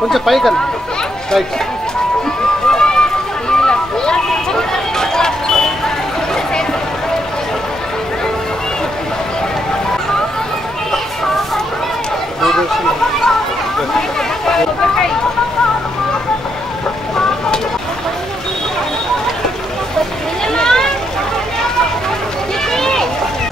కొంచెం పైకి రైట్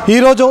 ఈరోజు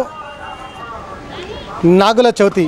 నాగుల చవితి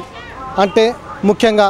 అంటే ముఖ్యంగా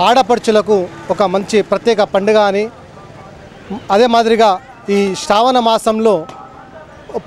ఆడపడుచులకు ఒక మంచి ప్రత్యేక పండుగ అని అదే మాదిరిగా ఈ శ్రావణ మాసంలో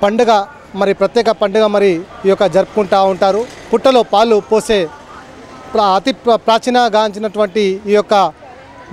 పండుగ మరి ప్రత్యేక పండుగ మరి ఈ యొక్క జరుపుకుంటూ ఉంటారు. పుట్టలో పాలు పోసే అతి ప్ర- ప్రాచీనగాంచినటువంటి ఈ యొక్క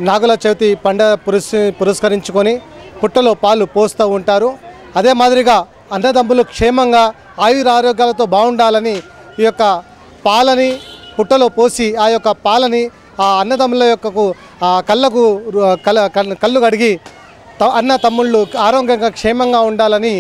నాగుల చవితి పండుగ పురస్ పురస్కరించుకొని పుట్టలో పాలు పోస్తూ ఉంటారు. అదే మాదిరిగా అన్నదమ్ములు క్షేమంగా ఆయుర ఆరోగ్యాలతో బాగుండాలని ఈ యొక్క పాలని పుట్టలో పోసి ఆ యొక్క పాలని ఆ అన్నదమ్ముల యొక్క ఆ కళ్ళకు కళ్ళ కళ్ళు కడిగి త- అన్న తమ్ముళ్ళు ఆరోగ్యంగా క్షేమంగా ఉండాలని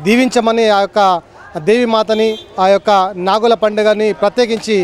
దీవించమని ఆ యొక్క దేవి మాతని ఆ యొక్క నాగుల పండుగని ప్రత్యేకించి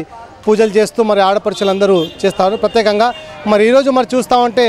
పూజలు చేస్తూ మరి ఆడపడుచులందరూ చేస్తారు. ప్రత్యేకంగా మరి ఈరోజు మరి చూస్తూ ఉంటే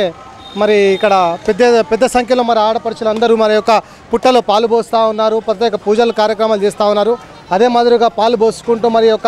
మరి ఇక్కడ పెద్ద పెద్ద సంఖ్యలో మరి ఆడపడుచులందరూ మరి యొక్క పుట్టలో పాలు పోస్తూ ఉన్నారు. ప్రత్యేక పూజలు కార్యక్రమాలు చేస్తూ ఉన్నారు. అదే మాదిరిగా పాలు పోసుకుంటూ మరి యొక్క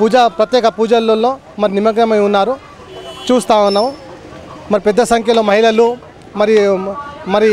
పూజ ప్రత్యేక పూజలలో మరి నిమగ్నమై ఉన్నారు. చూస్తూ ఉన్నాం. మరి పెద్ద సంఖ్యలో మహిళలు మరి మరి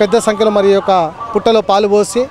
పెద్ద సంఖ్యలో మరి యొక్క పుట్టలో పాలు పోసి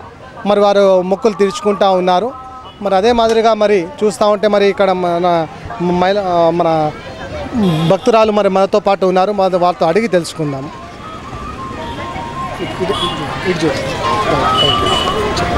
మరి వారు మొక్కులు తీర్చుకుంటా ఉన్నారు. మరి అదే మాదిరిగా మరి చూస్తూ ఉంటే మరి ఇక్కడ మన మహిళ మన భక్తురాలు మరి మనతో పాటు ఉన్నారు. మన వారితో అడిగి తెలుసుకుందాం.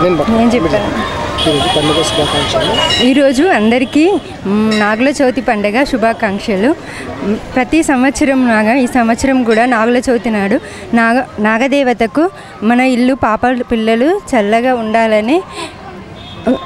నేను ఈరోజు పండుగ శుభాకాంక్షలు. ఈరోజు అందరికీ నాగుల చవితి పండుగ శుభాకాంక్షలు. ప్రతి సంవత్సరం లాగా ఈ సంవత్సరం కూడా నాగుల చవితి నాడు నాగ నాగదేవతకు మన ఇల్లు పాప పిల్లలు చల్లగా ఉండాలని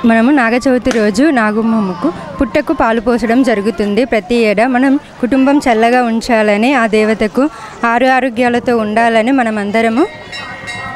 మనము నాగచవితి రోజు నాగుమ్మమ్మకు పుట్టకు పాలు పోసడం జరుగుతుంది. ప్రతి ఏడా మనం కుటుంబం చల్లగా ఉంచాలని ఆ దేవతకు ఆరు ఆరోగ్యాలతో ఉండాలని మనమందరము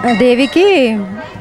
ఆ దేవికి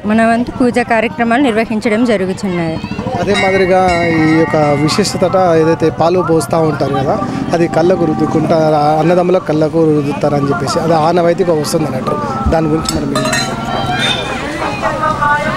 మన వంతు పూజా కార్యక్రమాలు నిర్వహించడం జరుగుతున్నాయి అదే మాదిరిగా ఈ యొక్క విశిష్టత ఏదైతే పాలు పోస్తూ ఉంటారు కదా అది కళ్ళకు రుద్దుకుంటారు అన్నదమ్ములకు కళ్ళకు రుద్దుతారని చెప్పేసి అది ఆనవాయితీగా వస్తుంది అన్నట్టు దాని గురించి మనం?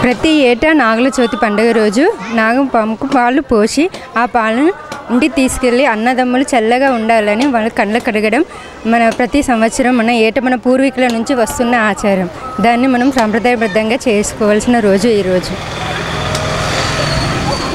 ప్రతి ఏటా నాగుల చవితి పండుగ రోజు నాగం పాముకు పాలు పోసి ఆ పాలను ఇంటికి తీసుకెళ్ళి అన్నదమ్ములు చల్లగా ఉండాలని వాళ్ళ కళ్ళు కడగడం మన ప్రతి సంవత్సరం మన ఏట మన పూర్వీకుల నుంచి వస్తున్న ఆచారం. దాన్ని మనం సాంప్రదాయబద్ధంగా చేసుకోవాల్సిన రోజు ఈరోజు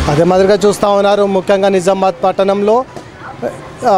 అదే మాదిరిగా చూస్తూ ఉన్నారు ముఖ్యంగా నిజామాబాద్ పట్టణంలో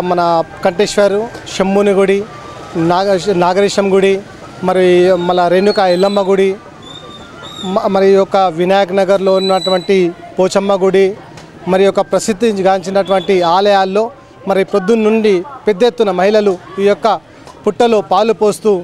మన కంటేశ్వర్ శంభుని గుడి నాగ నాగరేశం గుడి మరి మళ్ళా రేణుక ఎల్లమ్మ గుడి మరి ఈ యొక్క వినాయక్ నగర్లో ఉన్నటువంటి పోచమ్మ గుడి మరి యొక్క ప్రసిద్ధిగాంచినటువంటి ఆలయాల్లో మరి పొద్దున్న నుండి పెద్ద ఎత్తున మహిళలు ఈ యొక్క పుట్టలో పాలు పోస్తూ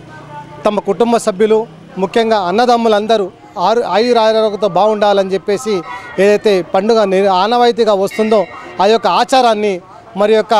తమ కుటుంబ సభ్యులు ముఖ్యంగా అన్నదమ్ములందరూ ఆరు ఆయుర ఆరోగ్యంతో బాగుండాలని చెప్పేసి ఏదైతే పండుగ ఆనవాయితీగా వస్తుందో ఆ యొక్క ఆచారాన్ని మరి యొక్క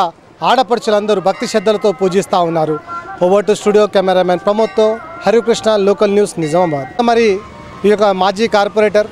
ఆడపడుచులందరూ భక్తి శ్రద్ధలతో పూజిస్తూ ఉన్నారు. ఓవర్ స్టూడియో కెమెరామెన్ ప్రమోద్తో హరికృష్ణ లోకల్ న్యూస్ నిజామాబాద్. మరి ఈ యొక్క మాజీ కార్పొరేటర్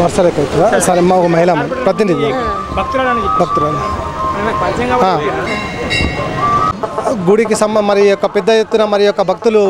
వరుస లెక్క అవుతుంది? సరే. మా ఒక మహిళ ప్రతినిధి. భక్తురాలు. గుడికి సంబ మరి యొక్క పెద్ద ఎత్తున మరి యొక్క భక్తులు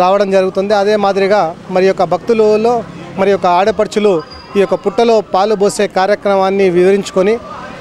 రావడం జరుగుతుంది. అదే మాదిరిగా మరి యొక్క భక్తులలో మరి యొక్క ఆడపడుచులు ఈ యొక్క పుట్టలో పాలు పోసే కార్యక్రమాన్ని వివరించుకొని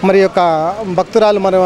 మరి యొక్క భక్తురాలు మరి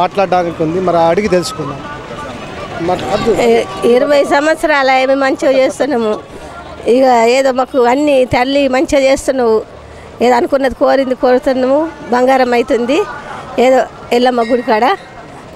మాట్లాడడానికి ఉంది. మరి అడిగి తెలుసుకుందాం. ఇరవై సంవత్సరాల మేము మంచిగా చేస్తున్నాము. ఇక ఏదో మాకు అన్ని తల్లి మంచిగా చేస్తున్నావు. ఏదో అనుకున్నది కోరింది కోరుతున్నాము. బంగారం అవుతుంది. ఏదో ఎల్లమ్మ గుడి కాడ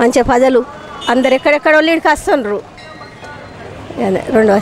మంచిగా ప్రజలు అందరు ఎక్కడెక్కడ వాళ్ళు ఇక్కడికి వస్తుండ్రు. అదే రెండు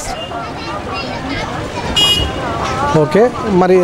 ఓకే. మరి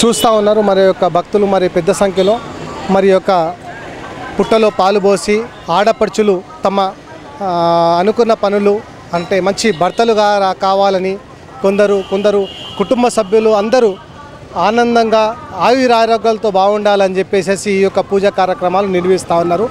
చూస్తూ ఉన్నారు మరి యొక్క భక్తులు మరి పెద్ద సంఖ్యలో. మరి యొక్క పుట్టలో పాలు పోసి ఆడపడుచులు తమ అనుకున్న పనులు అంటే మంచి భర్తలుగా కావాలని కొందరు కొందరు కుటుంబ సభ్యులు అందరూ ఆనందంగా ఆయురారోగ్యాలతో బాగుండాలని చెప్పేసి ఈ యొక్క పూజా కార్యక్రమాలు నిర్వహిస్తూ ఉన్నారు.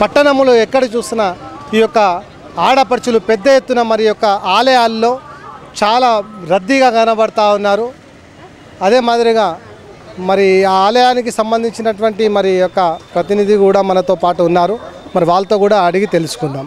పట్టణంలో ఎక్కడ చూసినా ఈ యొక్క ఆడపడుచులు పెద్ద ఎత్తున మరి యొక్క ఆలయాల్లో చాలా రద్దీగా కనబడతా ఉన్నారు. అదే మాదిరిగా మరి ఆ ఆలయానికి సంబంధించినటువంటి మరి యొక్క ప్రతినిధి కూడా మనతో పాటు ఉన్నారు. మరి వాళ్ళతో కూడా అడిగి తెలుసుకుందాం.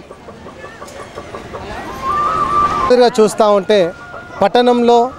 మొదటిగా చూస్తూ ఉంటే పట్టణంలో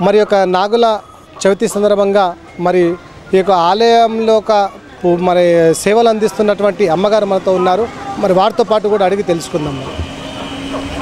మరి యొక్క నాగుల చవితి సందర్భంగా మరి ఈ యొక్క ఆలయంలో ఒక మరి సేవలు అందిస్తున్నటువంటి అమ్మగారు మనతో ఉన్నారు. మరి వారితో పాటు కూడా అడిగి తెలుసుకుందాం.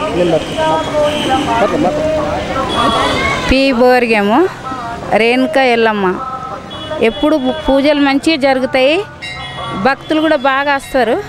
పీ. పి బోర్గేమో. రేణుక ఎల్లమ్మ. ఎప్పుడు పూజలు మంచిగా జరుగుతాయి. భక్తులు కూడా బాగా వస్తారు.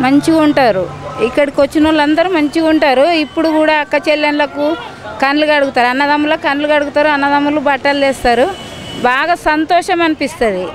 మంచిగా ఉంటారు. ఇక్కడికి వచ్చిన వాళ్ళందరూ మంచిగా ఉంటారు. ఇప్పుడు కూడా అక్క చెల్లెళ్ళకు కళ్ళు కడుగుతారు. అన్నదమ్ముల కళ్ళు కడుగుతారు అన్నదమ్ములు బట్టలు తెస్తారు. బాగా సంతోషం అనిపిస్తుంది.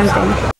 అంతే.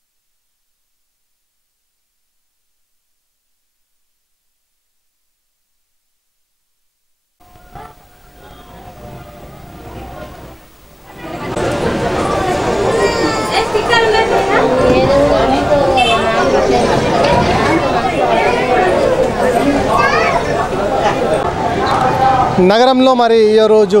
నగరంలో మరి ఈ రోజు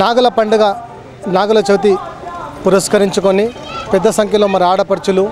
నాగుల పండుగ నాగుల చవితి పురస్కరించుకొని పెద్ద సంఖ్యలో మరి ఆడపడుచులు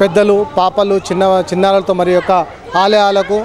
పెద్దలు పాపలు చిన్న చిన్నారులతో మరి యొక్క ఆలయాలకు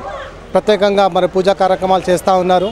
ప్రత్యేకంగా మరి పూజా కార్యక్రమాలు చేస్తూ ఉన్నారు.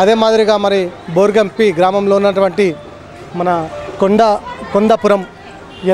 అదే మాదిరిగా మరి బోర్గంపి గ్రామంలో ఉన్నటువంటి మన కొండ కొండపురం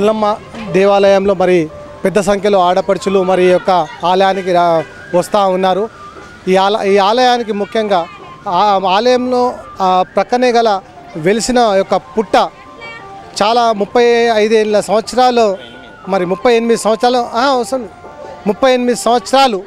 ఎల్లమ్మ దేవాలయంలో మరి పెద్ద సంఖ్యలో ఆడపడుచులు మరి యొక్క ఆలయానికి వస్తూ ఉన్నారు. ఈ ఆల ఈ ఆలయానికి ముఖ్యంగా ఆ ఆలయంలో ప్రక్కనే గల వెలిసిన యొక్క పుట్ట చాలా ముప్పై ఐదేళ్ళ సంవత్సరాలు మరి ముప్పై ఎనిమిది సంవత్సరాలు అవసరం ముప్పై ఎనిమిది సంవత్సరాలు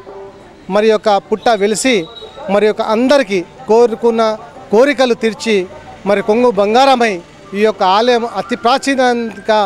మరి యొక్క పుట్ట వెలిసి మరి యొక్క అందరికీ కోరుకున్న కోరికలు తీర్చి మరి కొంగు బంగారమై ఈ యొక్క ఆలయం అతి ప్రాచీనంగా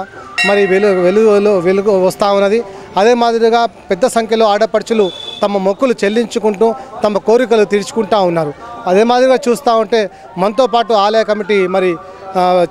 మరి వెలు వెలుగులో వెలుగు వస్తూ ఉన్నది. అదే మాదిరిగా పెద్ద సంఖ్యలో ఆడపడుచులు తమ మొక్కులు చెల్లించుకుంటూ తమ కోరికలు తీర్చుకుంటూ ఉన్నారు. అదే మాదిరిగా చూస్తూ ఉంటే మనతో పాటు ఆలయ కమిటీ మరి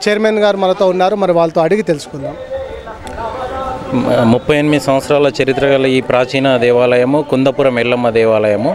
చైర్మన్ గారు మనతో ఉన్నారు. మరి వాళ్ళతో అడిగి తెలుసుకుందాం. ముప్పై ఎనిమిది సంవత్సరాల చరిత్ర గల ఈ ప్రాచీన దేవాలయము కుందపురం ఎల్లమ్మ దేవాలయము.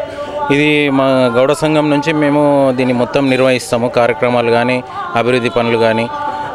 ఇది మా గౌడ సంఘం నుంచి మేము దీన్ని మొత్తం నిర్వహిస్తాము. కార్యక్రమాలు కానీ అభివృద్ధి పనులు కానీ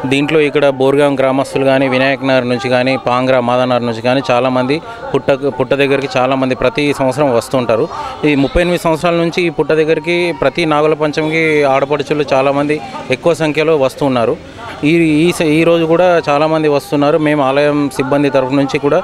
దీంట్లో ఇక్కడ బోర్గాం గ్రామస్తులు కానీ వినాయక్ నగర్ నుంచి కానీ పాంగ్రా మాదానగర్ నుంచి కానీ చాలామంది పుట్ట పుట్ట దగ్గరికి చాలామంది ప్రతి సంవత్సరం వస్తుంటారు. ఈ ముప్పై ఎనిమిది సంవత్సరాల నుంచి ఈ పుట్ట దగ్గరికి ప్రతి నాగుల పంచమికి ఆడపడుచులు చాలామంది ఎక్కువ సంఖ్యలో వస్తున్నారు. ఈ ఈ స- ఈ రోజు కూడా చాలామంది వస్తున్నారు. మేము ఆలయం సిబ్బంది తరఫు నుంచి కూడా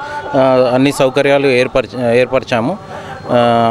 అన్ని సౌకర్యాలు ఏర్పరచ ఏర్పరిచాము.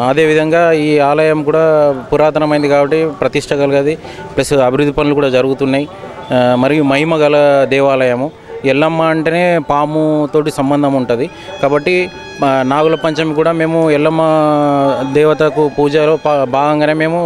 అదేవిధంగా ఈ ఆలయం కూడా పురాతనమైంది కాబట్టి ప్రతిష్ట కలిగది. ప్లస్ అభివృద్ధి పనులు కూడా జరుగుతున్నాయి. మరియు మహిమ గల దేవాలయము. ఎల్లమ్మ అంటేనే పాము తోటి సంబంధం ఉంటుంది. కాబట్టి నాగుల పంచమి కూడా మేము ఎల్లమ్మ దేవతకు పూజలో భాగంగానే మేము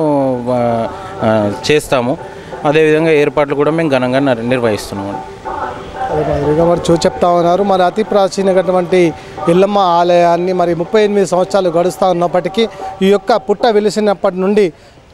చేస్తాము. అదేవిధంగా ఏర్పాట్లు కూడా మేము ఘనంగా నిర్వహిస్తున్నాము. అదే మాదిరిగా మరి చూ చెప్తా ఉన్నారు. మరి అతి ప్రాచీనమైనటువంటి ఎల్లమ్మ ఆలయాన్ని మరి ముప్పై ఎనిమిది సంవత్సరాలు గడుస్తూ ఉన్నప్పటికీ ఈ యొక్క పుట్ట వెలిసినప్పటి నుండి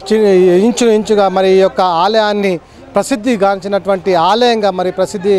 చి- ఇంచు ఇంచుగా మరి ఈ యొక్క ఆలయాన్ని ప్రసిద్ధి గాంచినటువంటి ఆలయంగా మరి ప్రసిద్ధి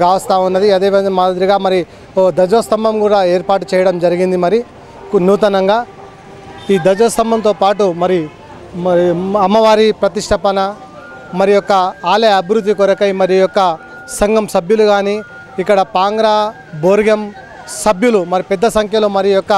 కావస్తూ ఉన్నది. అదేవిధంగా మాదిరిగా మరి ఓ ధ్వజస్తంభం కూడా ఏర్పాటు చేయడం జరిగింది మరి నూతనంగా. ఈ ధ్వజస్తంభంతో పాటు మరి మరి అమ్మవారి ప్రతిష్టపన మరి యొక్క ఆలయ అభివృద్ధి కొరకై మరి యొక్క సంఘం సభ్యులు కానీ ఇక్కడ పాంగ్రా బోర్గం సభ్యులు మరి పెద్ద సంఖ్యలో మరి యొక్క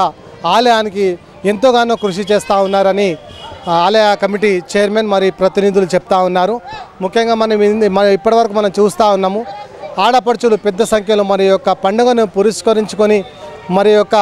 ఆలయానికి ఎంతోగానో కృషి చేస్తూ ఉన్నారని ఆలయ కమిటీ చైర్మన్ మరి ప్రతినిధులు చెప్తా ఉన్నారు. ముఖ్యంగా మనం ఇప్పటివరకు మనం చూస్తూ ఉన్నాము ఆడపడుచులు పెద్ద సంఖ్యలో మరి యొక్క పండుగను పురస్కరించుకొని మరి యొక్క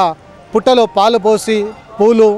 పుట్టలో పాలు పోసి పూలు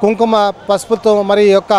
కుంకుమ పసుపుతో మరి యొక్క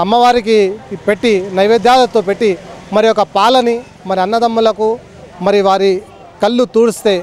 అమ్మవారికి పెట్టి నైవేద్యాలతో పెట్టి మరి యొక్క పాలని మరి అన్నదమ్ములకు మరి వారి కళ్ళు తూడిస్తే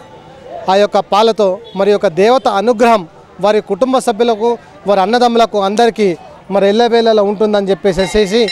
ఆ యొక్క పాలతో మరి యొక్క దేవత అనుగ్రహం వారి కుటుంబ సభ్యులకు వారి అన్నదమ్ములకు అందరికీ మరి ఎల్లవేళలో ఉంటుందని చెప్పేసి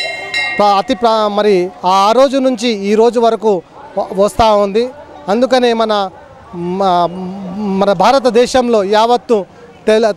అతి ప్రా మరి ఆ రోజు నుంచి ఈ రోజు వరకు వస్తూ ఉంది అందుకనే మన మన భారతదేశంలో యావత్తు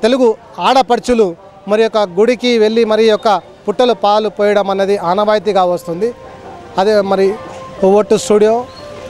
తెలుగు ఆడపడుచులు మరి యొక్క గుడికి వెళ్ళి మరి యొక్క పుట్టలు పాలు పోయడం అన్నది ఆనవాయితీగా వస్తుంది అదే మరి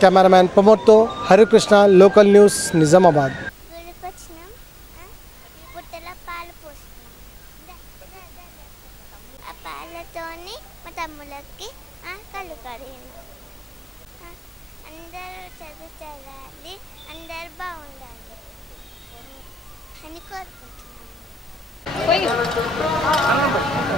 ఓవర్ టు స్టూడియో కెమెరామ్యాన్ ప్రమోద్తో హరికృష్ణ లోకల్ న్యూస్ నిజామాబాద్ గుడికి వచ్చినాం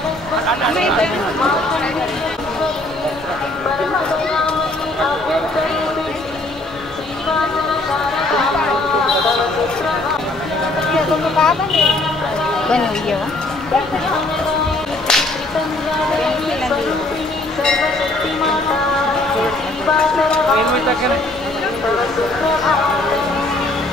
ఆ,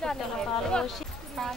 పుట్టలో పాలు పోస్తున్నాం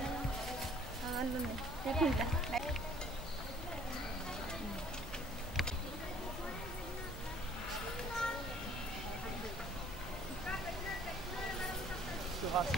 దా, దా, దా, దా. ఆ పాలతోని మా తమ్ములకి ఆ, కళ్ళు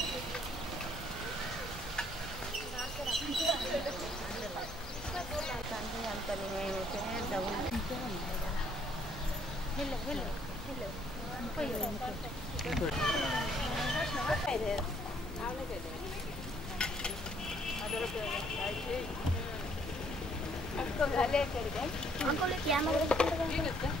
కడిగినాం ఆ, అందరూ చదువు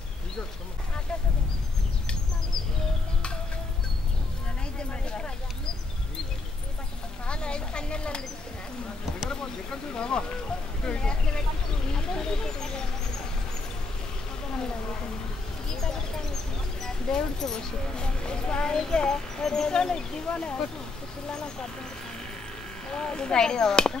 చదవాలి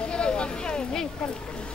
అందరు బాగుండాలి అని కోరుకుంటున్నాం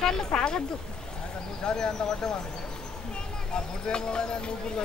కళ్ళు తాగద్దు.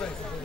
ఆడబెట్టు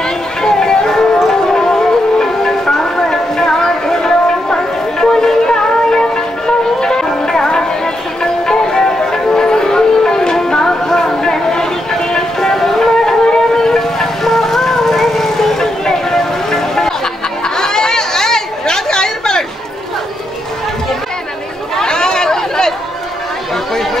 Alcalde.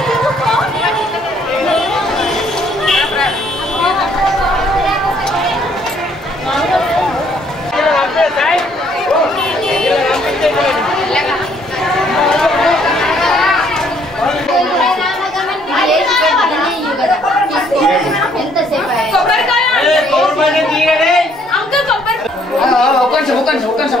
ఒక్కనిషం ఒక్కనిషం ఒక్కనిషం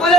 పూజ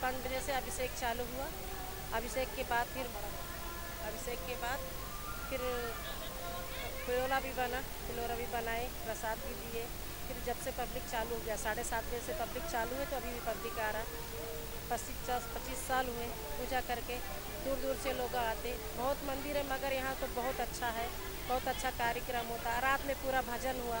बहुत अच्छा कार्यक्रम होता है रात में पूरा भजन हुआ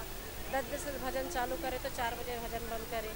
दस बजे से भजन चालू करे तो चार बजे भजन बंद करे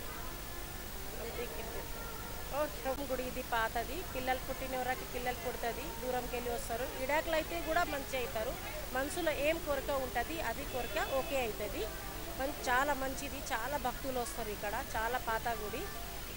ఓం గుడి ఇది పాతది పిల్లలు పుట్టిన వరకు పిల్లలు పుడుతుంది దూరంకి వెళ్ళి వస్తారు ఇడాకులు అయితే కూడా మంచి అవుతారు మనసులో ఏం కోరిక ఉంటుంది అది కోరిక ఓకే అవుతుంది మం చాలా మంచిది చాలా భక్తులు వస్తారు ఇక్కడ చాలా పాత గుడి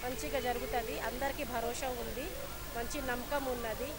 మంచిగా జరుగుతుంది అందరికీ భరోసా ఉంది మంచి నమ్మకం ఉన్నది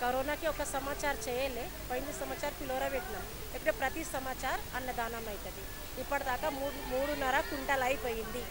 కరోనాకి ఒక సమాచారం చేయలే పోయిన సమాచారం పిలోరా పెట్టినాం ఇక్కడ ప్రతి సమాచారం అన్నదానం అవుతుంది ఇప్పటిదాకా మూడు మూడున్నర కుంటలు అయిపోయింది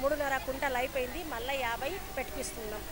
మూడున్నర కుంటలు అయిపోయింది మళ్ళీ యాభై పెట్టిస్తున్నాం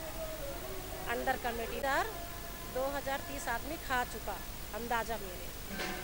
अंदर कमेटी इधर 2030 आदमी खा चुका अंदाजा मेरे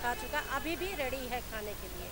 खा चुका अभी भी रेडी है खाने के लिए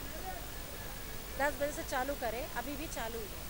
दस बजे से चालू करे अभी भी चालू है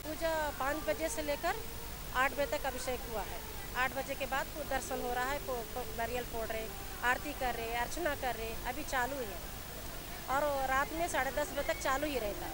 पूजा पाँच बजे से लेकर आठ बजे तक अभिषेक हुआ है आठ बजे के बाद दर्शन हो रहा है को, को, नारियल फोड़ रहे आरती कर रहे अर्चना कर रहे अभी चालू है और रात में साढ़े दस बजे तक चालू ही रहता।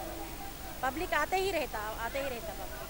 पब्लिक आते ही रहता आते ही रहता public.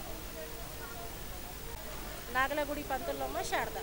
Nagalagudi Pantullamma Sharada.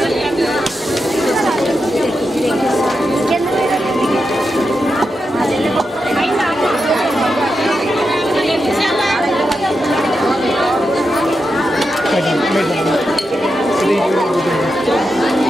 Thank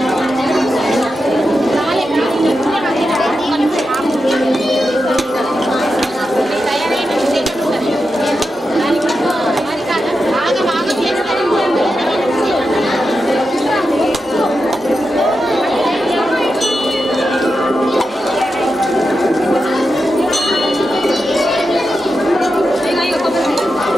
you.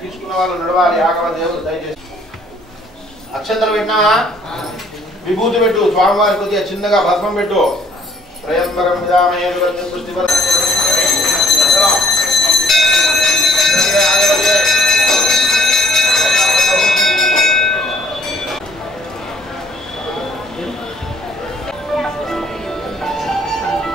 తీసుకున్న వాళ్ళు నడవాలి ఆగమ దేవుడు దయచేసి. అక్షంతలు పెట్టినావా విభూతి పెట్టు స్వామివారి కొద్దిగా చిన్నగా భస్మం పెట్టు. ప్రయంబరం విధామహే సృష్టి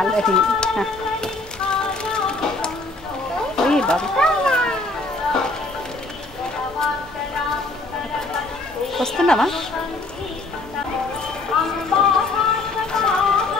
ఆల్రెడీ పోయి బాబు. వస్తున్నావా?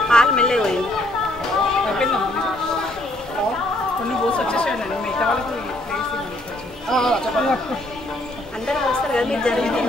పాలు మెల్లే పోయింది. కొన్ని పోసి వచ్చేసాను మిగతా వాళ్ళకి అందరూ వస్తారు కదా మీరు జరిగింది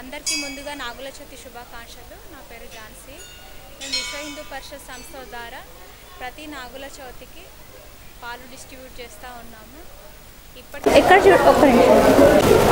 అందరికీ ముందుగా నాగుల చవితి శుభాకాంక్షలు. నా పేరు ఝాన్సీ. మేము విశ్వ హిందూ పరిషత్ సంస్థ ద్వారా ప్రతి నాగుల చవితికి పాలు డిస్ట్రిబ్యూట్ చేస్తూ ఉన్నాము. ఎక్కడ చూ ఒక్క నిమిషం.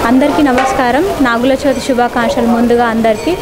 అందరికీ నమస్కారం. నాగుల చవితి శుభాకాంక్షలు ముందుగా అందరికీ.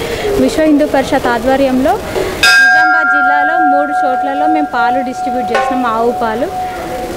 విశ్వ హిందూ పరిషత్ ఆధ్వర్యంలో నిజామాబాద్ జిల్లాలో మూడు చోట్లలో మేము పాలు డిస్ట్రిబ్యూట్ చేస్తున్నాం ఆవు పాలు.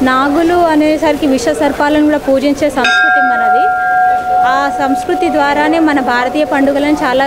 నాగులు అనేసరికి విష సర్పాలను కూడా పూజించే సంస్కృతి మనది. ఆ సంస్కృతి ద్వారానే మన భారతీయ పండుగలను చాలా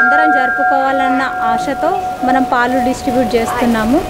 అందరం జరుపుకోవాలన్న ఆశతో మనం పాలు డిస్ట్రిబ్యూట్ చేస్తున్నాము.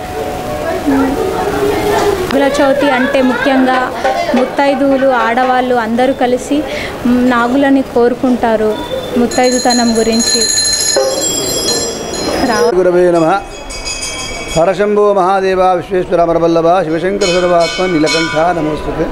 నాగుల చవితి అంటే ముఖ్యంగా ముత్తైదువులు ఆడవాళ్ళు అందరూ కలిసి నాగులని కోరుకుంటారు ముత్తైదుతనం గురించి. రావ గురవే నమ. హరశంభో మహాదేవ విశ్వేశ్వర శివశంకర సర్వాత్మ నీలకంఠ నమోస్తుతే.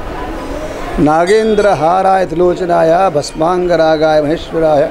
నాగేంద్ర హారాయ త్రిలోచనాయ భస్మాంగరాగాయ మహేశ్వరాయ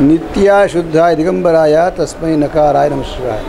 నిత్యాశుద్ధాయ దిగంబరాయ తస్మై నకారాయ నమశ్వరాయ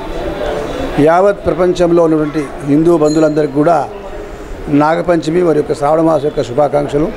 యావత్ ప్రపంచంలో ఉన్నటువంటి హిందూ బంధువులందరికీ కూడా నాగపంచమి వారి యొక్క శ్రావణ మాసం యొక్క శుభాకాంక్షలు.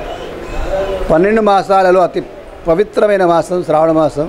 పన్నెండు మాసాలలో అతి పవిత్రమైన మాసం శ్రావణ మాసం.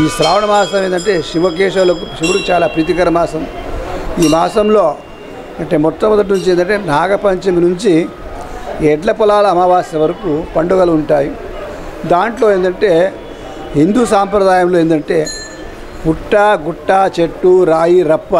ఈ శ్రావణ మాసం ఏంటంటే శివకేశవులకు శివుడికి చాలా ప్రీతికర మాసం. ఈ మాసంలో అంటే మొట్టమొదటి నుంచి ఏంటంటే నాగపంచమి నుంచి ఎడ్ల పొలాల అమావాస్య వరకు పండుగలు ఉంటాయి. దాంట్లో ఏంటంటే హిందూ సాంప్రదాయంలో ఏంటంటే పుట్ట గుట్ట చెట్టు రాయి రప్ప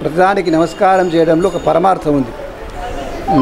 ప్రతిదానికి నమస్కారం చేయడంలో ఒక పరమార్థం ఉంది.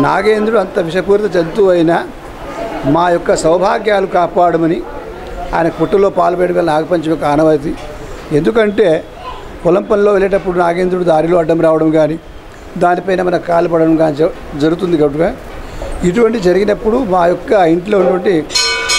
నాగేంద్రుడు అంత విషపూరిత జంతువు అయినా మా యొక్క సౌభాగ్యాలు కాపాడమని ఆయన పుట్టలో పాల్పేయడం వల్ల నాగపంచమి యొక్క ఆనవాయితీ. ఎందుకంటే పొలం పనిలో వెళ్ళేటప్పుడు నాగేంద్రుడు దారిలో అడ్డం రావడం కానీ దానిపైన మన కాలు పడడం కానీ జ- జరుగుతుంది కాబట్టి ఇటువంటి జరిగినప్పుడు మా యొక్క ఇంట్లో ఉన్నటువంటి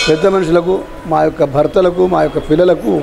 పెద్ద మనుషులకు మా యొక్క భర్తలకు మా యొక్క పిల్లలకు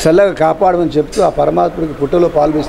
చల్లగా కాపాడమని చెప్తూ ఆ పరమాత్ముడికి పుట్టలో పాలు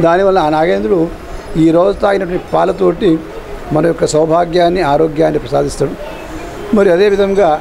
దానివల్ల ఆ నాగేంద్రుడు ఈ రోజు తాగినటువంటి పాలతోటి మన యొక్క సౌభాగ్యాన్ని ఆరోగ్యాన్ని ప్రసాదిస్తాడు. మరి అదేవిధంగా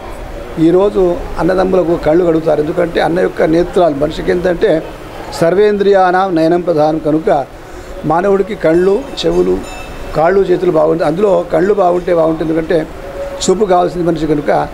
ఈరోజు అన్నదమ్ములకు కళ్ళు కడుగుతారు. ఎందుకంటే అన్న యొక్క నేత్రాలు మనిషికి ఏంటంటే సర్వేంద్రియానం నయనం ప్రధానం కనుక మానవుడికి కళ్ళు చెవులు కాళ్ళు చేతులు బాగుంటాయి. అందులో కళ్ళు బాగుంటే బాగుంటుంది. ఎందుకంటే చూపు కావాల్సింది మనిషి కనుక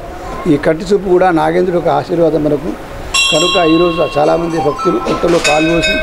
ఈ కంటి చూపు కూడా నాగేంద్రుడు ఒక ఆశీర్వాదం మనకు కనుక ఈరోజు చాలామంది భక్తులు పుట్టలో పాల్గొసి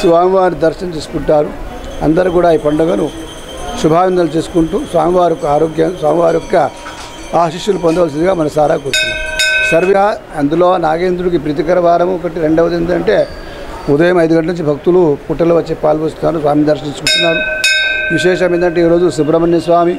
స్వామివారి దర్శనం చేసుకుంటారు. అందరూ కూడా ఈ పండుగను శుభావిందనలు చేసుకుంటూ స్వామివారి యొక్క ఆరోగ్యం స్వామివారి యొక్క ఆశీస్సులు పొందవలసిందిగా మన సారా కూర్చున్నాం సర్వే అందులో నాగేంద్రుడికి ప్రీతికర వారం ఒకటి. రెండవది ఏంటంటే ఉదయం ఐదు గంటల నుంచి భక్తులు పుట్టలో వచ్చి పాల్పొస్తున్నారు స్వామిని దర్శించుకుంటున్నారు. విశేషం ఏంటంటే ఈరోజు సుబ్రహ్మణ్య స్వామి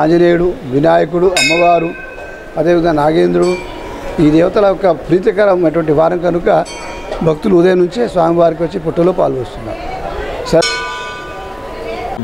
ఆంజనేయుడు వినాయకుడు అమ్మవారు అదేవిధంగా నాగేంద్రుడు ఈ దేవతల యొక్క ప్రీతికరమైనటువంటి వారం కనుక భక్తులు ఉదయం నుంచే స్వామివారికి వచ్చి పుట్టలో పాల్గొస్తున్నారు సరే.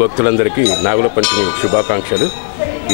భక్తులందరికీ నాగుల పంచమి శుభాకాంక్షలు.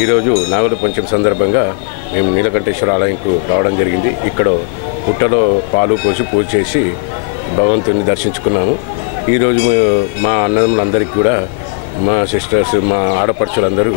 ఈరోజు నాగుల పంచమి సందర్భంగా మేము నీలకంఠేశ్వర ఆలయంకు రావడం జరిగింది. ఇక్కడ పుట్టలో పాలు పోసి పూజ చేసి భగవంతుని దర్శించుకున్నాము. ఈరోజు మా అన్నదమ్ములందరికీ కూడా మా సిస్టర్స్ మా ఆడపడుచులందరూ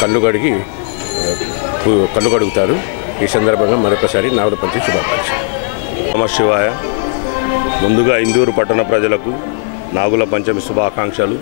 కళ్ళు కడిగి కళ్ళు కడుగుతారు ఈ సందర్భంగా మరొకసారి నాగుల పంచి శుభాకాంక్షలు. నమ శివాయ. ముందుగా ఇందూరు పట్టణ ప్రజలకు నాగుల పంచమి శుభాకాంక్షలు.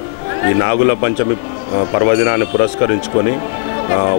ఈ నాగుల పంచమి పర్వదినాన్ని పురస్కరించుకొని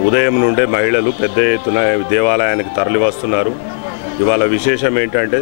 ఉదయం నుండే మహిళలు పెద్ద ఎత్తున దేవాలయానికి తరలి వస్తున్నారు ఇవాళ విశేషం ఏంటంటే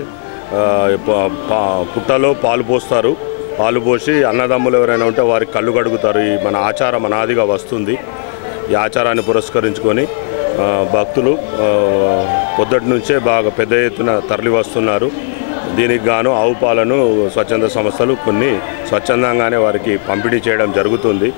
పుట్టలో పాలు పోస్తారు. పాలు పోసి అన్నదమ్ములు ఎవరైనా ఉంటే వారికి కళ్ళు కడుగుతారు. ఈ మన ఆచారం అనాదిగా వస్తుంది. ఈ ఆచారాన్ని పురస్కరించుకొని భక్తులు పొద్దటి నుంచే బాగా పెద్ద ఎత్తున తరలి వస్తున్నారు. దీనికి గాను ఆవు పాలను స్వచ్ఛంద సంస్థలు కొన్ని స్వచ్ఛందంగానే వారికి పంపిణీ చేయడం జరుగుతుంది.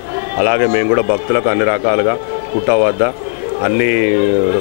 అలాగే మేము కూడా భక్తులకు అన్ని రకాలుగా పుట్ట వద్ద అన్ని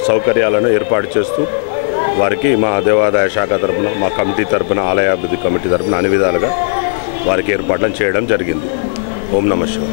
సౌకర్యాలను ఏర్పాటు చేస్తూ వారికి మా దేవాదాయ శాఖ తరఫున మా కమిటీ తరపున ఆలయాభివృద్ధి కమిటీ తరపున అన్ని విధాలుగా వారికి ఏర్పాట్లను చేయడం జరిగింది. ఓం నమ శివ